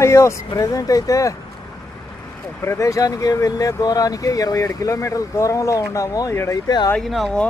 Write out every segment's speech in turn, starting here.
అయ్యో ప్రజెంట్ అయితే ప్రదేశానికి వెళ్ళే దూరానికి ఇరవై ఏడు కిలోమీటర్ల దూరంలో ఉన్నాము. ఇడైతే ఆగినాము.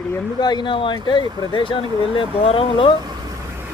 ఇది ఎందుకు ఆగినాము అంటే ఈ ప్రదేశానికి వెళ్ళే దూరంలో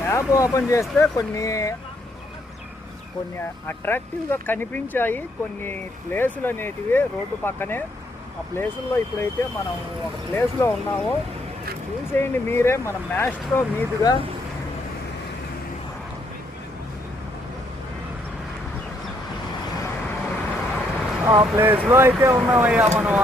మ్యాప్ ఓపెన్ చేస్తే కొన్ని కొన్ని అట్రాక్టివ్గా కనిపించాయి. కొన్ని ప్లేసులు అనేటివి రోడ్డు పక్కనే. ఆ ప్లేసుల్లో ఇప్పుడైతే మనం ఒక ప్లేస్లో ఉన్నాము. చూసేయండి మీరే మన మ్యాస్ట్రో మీదుగా. ఆ ప్లేస్లో అయితే ఉన్నామయ్యా మనం.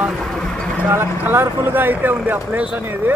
చాలా కలర్ఫుల్గా అయితే ఉంది ఆ ప్లేస్ అనేది.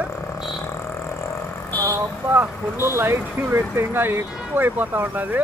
అబ్బా ఫుల్ లైట్ పెడితే ఇంకా ఎక్కువ అయిపోతూ ఉంటుంది.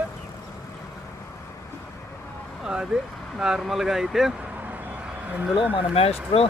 అది నార్మల్గా అయితే. ఇందులో మన మాస్ట్రో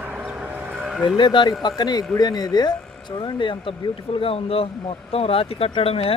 వెళ్ళే దారికి పక్కనే ఈ గుడి అనేది. చూడండి ఎంత బ్యూటిఫుల్గా ఉందో. మొత్తం రాతి కట్టడమే.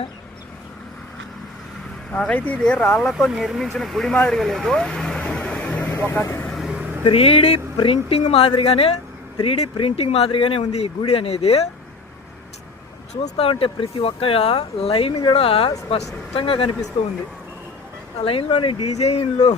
నాకైతే ఇది రాళ్ళతో నిర్మించిన గుడి మాదిరిగా లేదు. ఒక త్రీ ప్రింటింగ్ మాదిరిగానే త్రీ ప్రింటింగ్ మాదిరిగానే ఉంది ఈ గుడి అనేది. చూస్తూ ఉంటే ప్రతి ఒక్క లైన్ కూడా స్పష్టంగా కనిపిస్తూ ఉంది. ఆ లైన్లోని డిజైన్లు.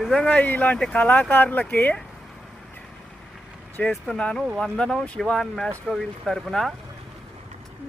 నిజంగా ఇలాంటి కళాకారులకి చేస్తున్నాను. వందనం శివాన్ మ్యాస్ట్రో వీళ్ళ తరపున.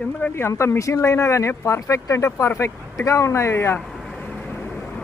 ఎందుకంటే ఎంత మిషన్లు అయినా కానీ పర్ఫెక్ట్ అంటే పర్ఫెక్ట్గా ఉన్నాయి అయ్యా.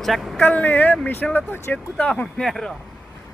చెక్కల్ని మిషన్లతో చెక్కుతా ఉన్నారు.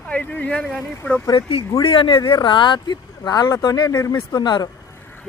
అవి చూశాను కానీ ఇప్పుడు ప్రతి గుడి అనేది రాతి రాళ్ళతోనే నిర్మిస్తున్నారు.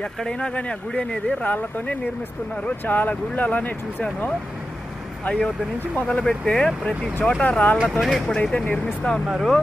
ఎక్కడైనా కానీ ఆ గుడి అనేది రాళ్ళతోనే నిర్మిస్తున్నారు. చాలా గుళ్ళు అలానే చూశాను. అయోధ్య నుంచి మొదలు పెడితే ప్రతి చోట రాళ్ళతోనే ఇప్పుడైతే నిర్మిస్తూ ఉన్నారు.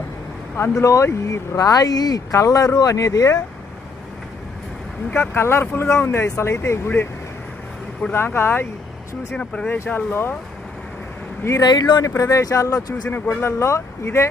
అందులో ఈ రాయి కల్లరు అనేది ఇంకా కలర్ఫుల్గా ఉంది అసలు అయితే ఈ గుడి. ఇప్పుడు దాకా చూసిన ప్రదేశాల్లో ఈ రైడ్లోని ప్రదేశాల్లో చూసిన గుళ్ళల్లో ఇదే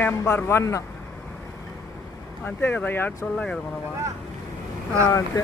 నెంబర్ వన్. అంతే కదా యాడ్ చూడలే కదా మనం అంతే.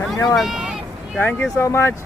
ధన్యవాద్ థ్యాంక్ యూ సో మచ్.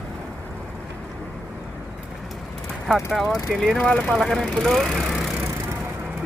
అట్లా తెలియని వాళ్ళ పలకరింపులు.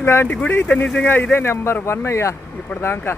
ఇలాంటి గుడి అయితే నిజంగా ఇదే నెంబర్ వన్ అయ్యా ఇప్పటిదాకా.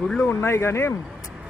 గుళ్ళు ఉన్నాయి కానీ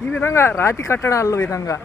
ఈ విధంగా రాతి కట్టడాల విధంగా.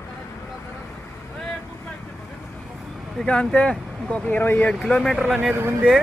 ఇక అంతే ఇంకొక ఇరవై ఏడు కిలోమీటర్లు అనేది ఉంది.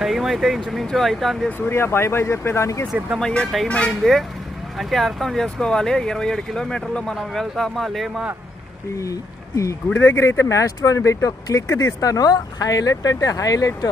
టైం అయితే ఇంచుమించు అవుతుంది సూర్య బాయ్ బాయ్ చెప్పేదానికి సిద్ధమయ్యే టైం అయింది. అంటే అర్థం చేసుకోవాలి ఇరవై ఏడు కిలోమీటర్లు మనం వెళ్తామా లేమా? ఈ ఈ గుడి దగ్గర అయితే మ్యాస్ట్రో అని పెట్టి ఒక క్లిక్ తీస్తాను. హైలైట్ అంటే హైలైట్